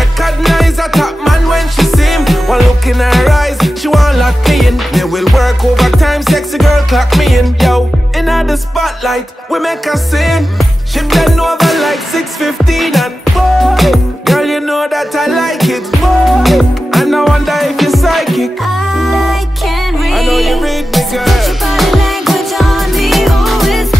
Recognize a top man when she see him. One look in her eyes, she want lock me in. They will work overtime, sexy girl clock me in. Yo, in the spotlight, we make a scene. She them over like 615 and